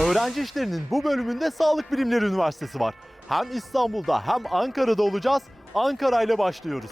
Öğrenci işlerinin bu bölümünde Sağlık Bilimleri Üniversitesi var. Hem İstanbul'da hem Ankara'da olacağız. Ankara ile başlıyoruz.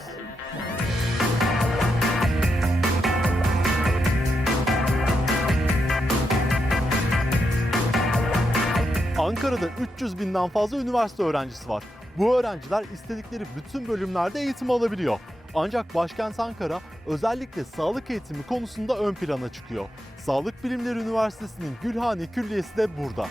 Ankara'da 300 binden fazla üniversite öğrencisi var. Bu öğrenciler istedikleri bütün bölümlerde eğitim alabiliyor. Ancak başkent Ankara özellikle sağlık eğitimi konusunda ön plana çıkıyor. Sağlık Bilimleri Üniversitesi'nin Gülhane Külliyesi de burada.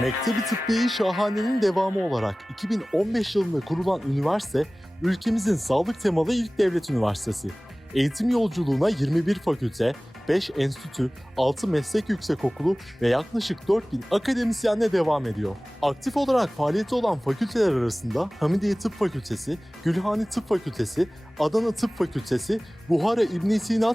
Mektebi Tıbbiye Şahane'nin devamı olarak 2015 yılında kurulan üniversite, ülkemizin sağlık temalı ilk devlet üniversitesi. Eğitim yolculuğuna 21 fakülte, 5 enstitü, 6 meslek yüksekokulu ve yaklaşık 4000 akademisyenle devam ediyor. Aktif olarak faaliyeti olan fakülteler arasında Hamidiye Tıp Fakültesi, Gülhane Tıp Fakültesi, Adana Tıp Fakültesi, Buhara İbn Sina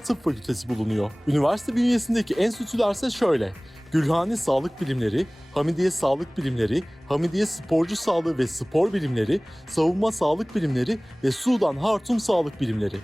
Tıp Fakültesi bulunuyor. Üniversite bünyesindeki enstitüler ise şöyle. Gülhane Sağlık Bilimleri, Hamidiye Sağlık Bilimleri, Hamidiye Sporcu Sağlığı ve Spor Bilimleri, Savunma Sağlık Bilimleri ve Sudan Hartum Sağlık Bilimleri.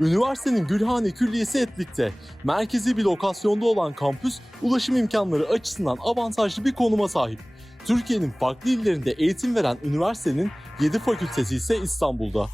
Üniversitenin Gülhane Külliyesi Etlik'te. Merkezi bir lokasyonda olan kampüs, ulaşım imkanları açısından avantajlı bir konuma sahip. Türkiye'nin farklı illerinde eğitim veren üniversitenin 7 fakültesi ise İstanbul'da.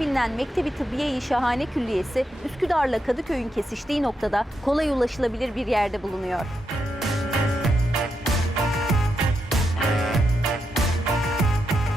Bilinen Mektebi Tıbbiye-i Şahane Külliyesi, Üsküdar'la Kadıköy'ün kesiştiği noktada kolay ulaşılabilir bir yerde bulunuyor.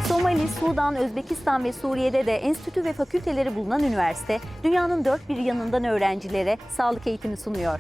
Somali, Sudan, Özbekistan ve Suriye'de de enstitü ve fakülteleri bulunan üniversite, dünyanın dört bir yanından öğrencilere sağlık eğitimi sunuyor.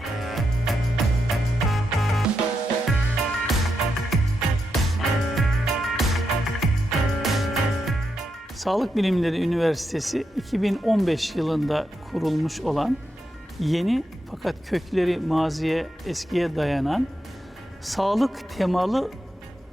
Sağlık Bilimleri Üniversitesi 2015 yılında kurulmuş olan yeni fakat kökleri maziye eskiye dayanan sağlık temalı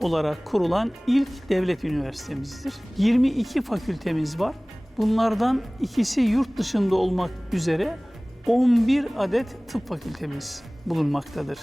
olarak kurulan ilk devlet üniversitemizdir. 22 fakültemiz var. Bunlardan ikisi yurt dışında olmak üzere 11 adet tıp fakültemiz bulunmaktadır.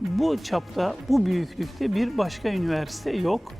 Bu çapta, bu büyüklükte bir başka üniversite yok.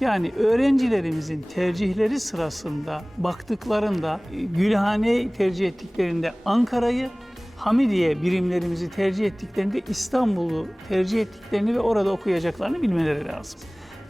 Yani öğrencilerimizin tercihleri sırasında baktıklarında e, Gülhane tercih ettiklerinde Ankara'yı, Hamidiye birimlerimizi tercih ettiklerinde İstanbul'u tercih ettiklerini ve orada okuyacaklarını bilmeleri lazım.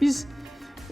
Biz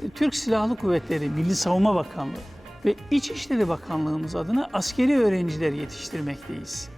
e, Türk Silahlı Kuvvetleri, Milli Savunma Bakanlığı ve İçişleri Bakanlığımız adına askeri öğrenciler yetiştirmekteyiz.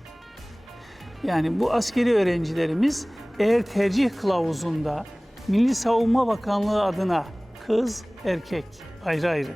Yani bu askeri öğrencilerimiz eğer tercih kılavuzunda Milli Savunma Bakanlığı adına kız, erkek ayrı ayrı,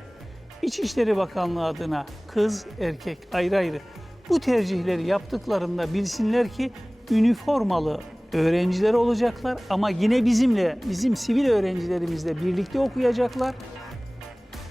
İçişleri Bakanlığı adına kız, erkek ayrı ayrı. Bu tercihleri yaptıklarında bilsinler ki üniformalı öğrenciler olacaklar ama yine bizimle, bizim sivil öğrencilerimizle birlikte okuyacaklar.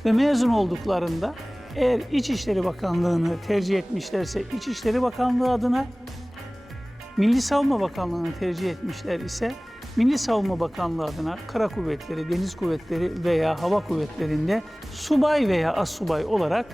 Ve mezun olduklarında eğer İçişleri Bakanlığı'nı tercih etmişlerse İçişleri Bakanlığı adına Milli Savunma Bakanlığı'nı tercih etmişler ise Milli Savunma Bakanlığı adına Kara Kuvvetleri, Deniz Kuvvetleri veya Hava Kuvvetleri'nde subay veya assubay olarak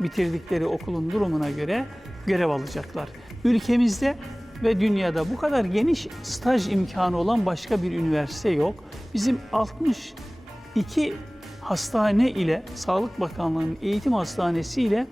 bitirdikleri okulun durumuna göre görev alacaklar. Ülkemizde ve dünyada bu kadar geniş staj imkanı olan başka bir üniversite yok. Bizim 62 hastane ile Sağlık Bakanlığı'nın eğitim hastanesi ile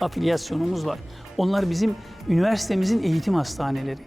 afilyasyonumuz var. Onlar bizim üniversitemizin eğitim hastaneleri.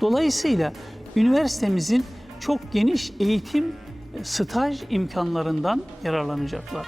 Dolayısıyla üniversitemizin çok geniş eğitim staj imkanlarından yararlanacaklar.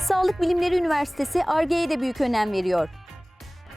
Sağlık Bilimleri Üniversitesi ARGE'ye de büyük önem veriyor.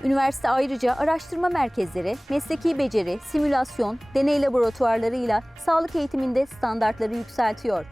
Üniversite ayrıca araştırma merkezleri, mesleki beceri, simülasyon, deney laboratuvarlarıyla sağlık eğitiminde standartları yükseltiyor.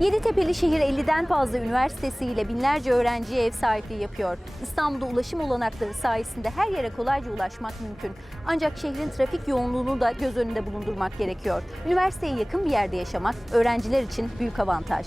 Yeditepe'li şehir 50'den fazla üniversitesiyle binlerce öğrenciye ev sahipliği yapıyor. İstanbul'da ulaşım olanakları sayesinde her yere kolayca ulaşmak mümkün. Ancak şehrin trafik yoğunluğunu da göz önünde bulundurmak gerekiyor. Üniversiteye yakın bir yerde yaşamak öğrenciler için büyük avantaj.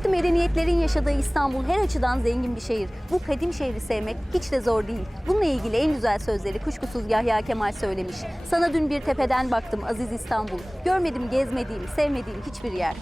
Farklı medeniyetlerin yaşadığı İstanbul her açıdan zengin bir şehir. Bu kadim şehri sevmek hiç de zor değil. Bununla ilgili en güzel sözleri kuşkusuz Yahya Kemal söylemiş. Sana dün bir tepeden baktım aziz İstanbul. Görmedim gezmediğim, sevmediğim hiçbir yer.